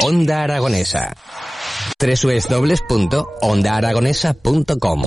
Onda Aragonesa. www.ondaaragonesa.com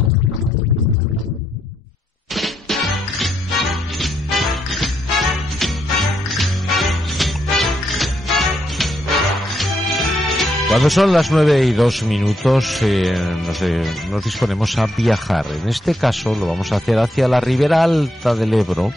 Cuando son las nueve y dos minutos eh, eh, nos disponemos a viajar. En este caso lo vamos a hacer hacia la ribera alta del Ebro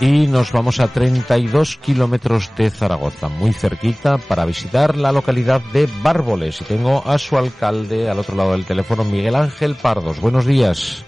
y nos vamos a 32 kilómetros de Zaragoza, muy cerquita, para visitar la localidad de Bárboles. Y tengo a su alcalde al otro lado del teléfono, Miguel Ángel Pardos. Buenos días.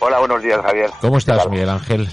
Hola, buenos días, Javier. ¿Cómo estás, Miguel Ángel?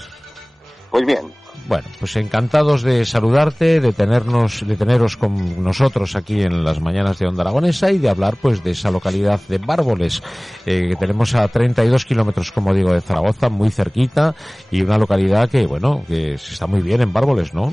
Pues bien, Bueno, pues encantados de saludarte, de tenernos, de teneros con nosotros aquí en las mañanas de Onda Aragonesa y de hablar pues de esa localidad de Bárboles, eh, que tenemos a 32 kilómetros, como digo, de Zaragoza, muy cerquita y una localidad que, bueno, que se está muy bien en Bárboles, ¿no?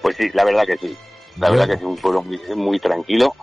pues sí, la verdad que sí. La Bueno. verdad que es un pueblo muy, muy tranquilo,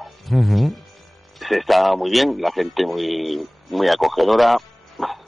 se está muy bien, la gente muy muy acogedora,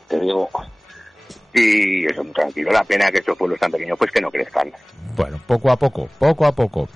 te digo, y eso muy tranquilo. La pena que estos pueblos tan pequeños pues que no crezcan. Bueno, poco a poco, poco a poco.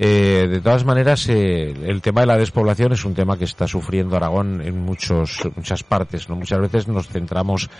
Eh, de todas maneras, eh, el tema de la despoblación es un tema que está sufriendo Aragón en muchos, muchas partes. ¿no? Muchas veces nos centramos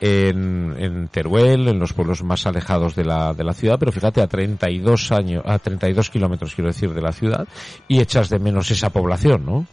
en, en Teruel, en los pueblos más alejados de la, de la ciudad, pero fíjate, a 32 años, a 32 kilómetros, quiero decir, de la ciudad, y echas de menos esa población, ¿no?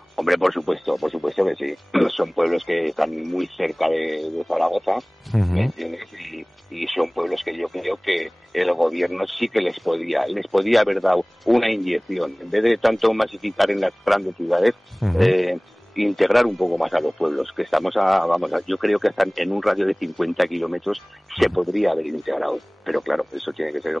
Hombre, por supuesto, por supuesto que sí. Son pueblos que están muy cerca de, de Zaragoza, ¿me Ujú. entiendes? Y, y son pueblos que yo creo que el gobierno sí que les podía, les podía haber dado una inyección. En vez de tanto masificar en las grandes ciudades, eh, integrar un poco más a los pueblos, que estamos a, vamos a, yo creo que hasta en un radio de 50 kilómetros se podría haber integrado. Pero claro, eso tiene que ser el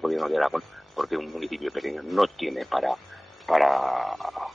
gobierno de Aragón, porque un municipio pequeño no tiene para, para,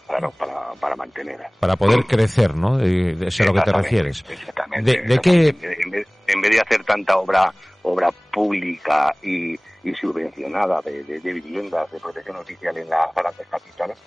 para, para, para mantener. Para poder crecer, ¿no? De, de- es a lo que te refieres. Exactamente. ¿De- de qué-. En vez, en vez de hacer tanta obra obra pública y, y subvencionada de, de- de viviendas de protección oficial en las grandes capitales,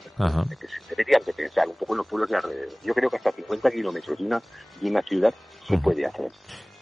deberían de pensar un poco en los pueblos de alrededor. Yo creo que hasta 50 kilómetros de una, de una ciudad se puede hacer.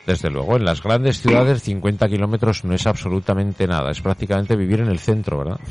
Desde luego, en las grandes ciudades 50 kilómetros no es absolutamente nada, es prácticamente vivir en el centro, ¿verdad?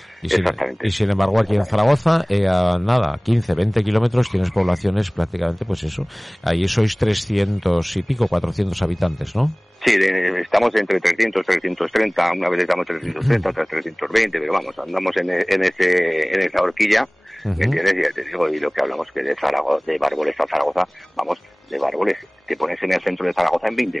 Y sin, Exactamente. y sin embargo aquí en Zaragoza, eh, a nada, 15, 20 kilómetros tienes poblaciones prácticamente, pues eso, ahí sois 300 y pico, 400 habitantes, ¿no? Sí, de- estamos entre 300, 330, una vez estamos 330, otras 320, pero vamos, andamos en, en, ese, en esa horquilla Ujú. ¿Me entiendes? Y ya te digo, y lo que hablamos que de Zaragoza, de Bárboles a Zaragoza, vamos, de Bárboles, te pones en el centro de Zaragoza en 20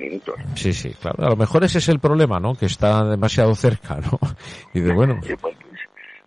minutos. Sí, sí, claro. A lo mejor ese es el problema, ¿no? Que está demasiado cerca, ¿no? Y de bueno, Y pues,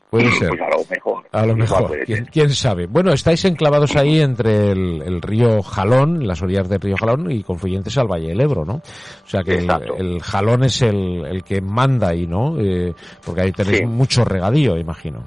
puede ser. Pues a lo mejor. A lo mejor, ¿quién, ser. quién sabe. Bueno, estáis enclavados ahí entre el, el río Jalón, las orillas del río Jalón y confluyentes al Valle del Ebro, ¿no? O sea que el, Jalón es el, el que manda ahí, ¿no? Eh, porque ahí tenéis Sí. mucho regadío, imagino.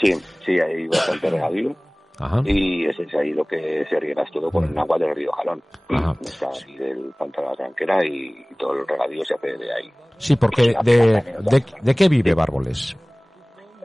Sí, sí, hay bastante regadío. Ajá. Y ese es ahí lo que se riegas todo con el agua del río Jalón. Ajá. Está ahí del pantano de la tranquera y todo el regadío se hace de ahí. Sí, porque de, de, de qué vive Bárboles?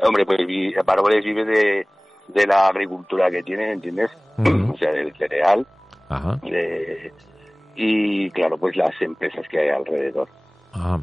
Hombre, pues Bárboles vive de, de la agricultura que tiene, ¿entiendes? O sea, del cereal. Ajá. de- y claro, pues las empresas que hay alrededor. Ajá.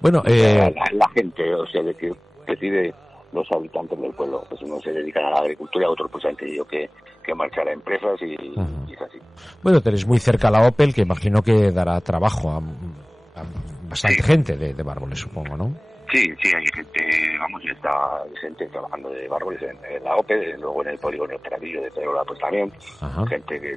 Bueno, la, eh, la- la gente, o sea, de que decide los habitantes del pueblo. Pues unos se dedican a la agricultura, otros pues han tenido que, que marchar a empresas y, es así. bueno, tenéis muy cerca la Opel, que imagino que dará trabajo a, a bastante Sí. gente de, de Bárboles, supongo, ¿no? Sí, sí, hay gente, vamos, está gente trabajando de bárboles en, en la OPE, luego en el polígono operativo de Pedrola pues también, Ajá. gente que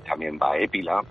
también va a Épila,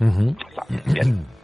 Ujú. o sea, bien.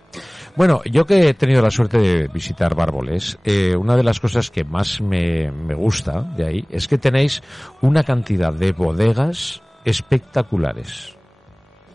Bueno, yo que he tenido la suerte de visitar Bárboles, eh, una de las cosas que más me, me gusta de ahí es que tenéis una cantidad de bodegas espectaculares.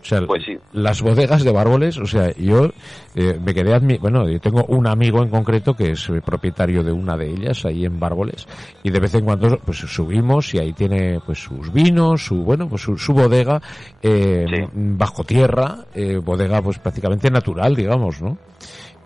O sea, Pues sí. las bodegas de Bárboles, o sea, yo eh, me quedé admi bueno, yo tengo un amigo en concreto que es eh, propietario de una de ellas ahí en Bárboles y de vez en cuando pues subimos y ahí tiene pues sus vinos, su bueno, pues su, su bodega eh, Sí. bajo tierra, eh, bodega pues prácticamente natural, digamos, ¿no?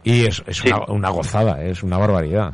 Y es, es Sí. una, una gozada, es una barbaridad.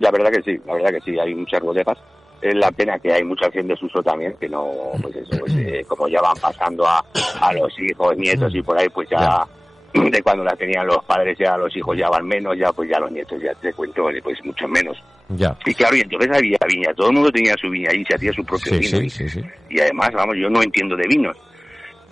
La verdad que sí, la verdad que sí, hay muchas bodegas. Es la pena que hay mucha acción de uso también, que no, pues eso, pues, eh, como ya van pasando a, a los hijos, nietos y por ahí, pues ya, de cuando la tenían los padres ya los hijos ya van menos, ya pues ya los nietos ya te cuento, pues mucho menos. Ya. Y claro, y entonces había viña, todo el mundo tenía su viña y se hacía su propio Sí, vino. sí, y- sí, sí. Y además, vamos, yo no entiendo de vinos,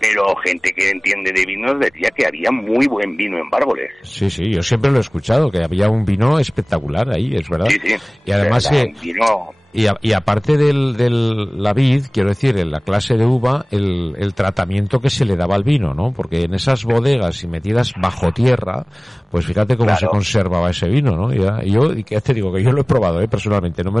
pero gente que entiende de vinos decía que había muy buen vino en Bárboles. Sí, sí, yo siempre lo he escuchado, que había un vino espectacular ahí, es verdad. Sí, sí. Y además que- vino Y, a- y aparte del, del la vid, quiero decir, en la clase de uva, el, el tratamiento que se le daba al vino, ¿no? Porque en esas bodegas y metidas bajo tierra, pues fíjate cómo Claro. se conservaba ese vino, ¿no? Y, y yo, y te digo que yo lo he probado, ¿eh? personalmente, no me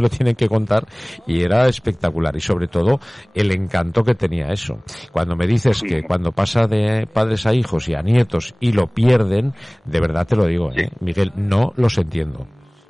lo tienen que contar, y era espectacular. Y sobre todo, el encanto que tenía eso. Cuando me dices Sí. que cuando pasa de padres a hijos y a nietos y lo pierden, de verdad te lo digo, ¿eh? Miguel, no los entiendo.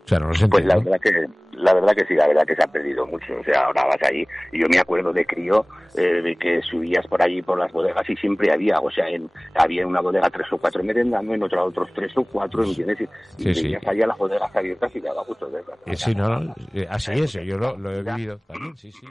O sea, no los Pues la verdad que la verdad que sí, la verdad que se ha perdido mucho. O sea, ahora vas ahí y yo me acuerdo de crío eh, de que subías por allí por las bodegas y siempre había, o sea, en, había en una bodega tres o cuatro merendando, en otra otros tres o cuatro, ¿entiendes? Y, Sí, y sí. allá las bodegas abiertas y daba gusto de verdad. Eh, sí, no, no, eh, así es, yo lo, lo he vivido también, sí, sí.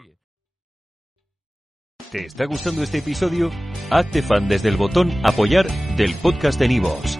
¿Te está gustando este episodio? Hazte fan desde el botón Apoyar del podcast de Nivos.